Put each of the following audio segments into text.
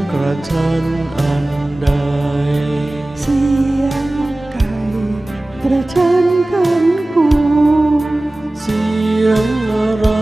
ยงกระชันอันใด เสียงไก่กระชันกันกูเสียงอะไร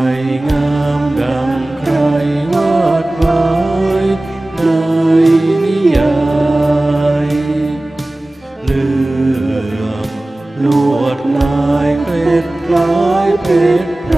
ไพรงามดังใครวาดไว้ในนิยายเลื่อมลวดลายเพชรลายเพชรพร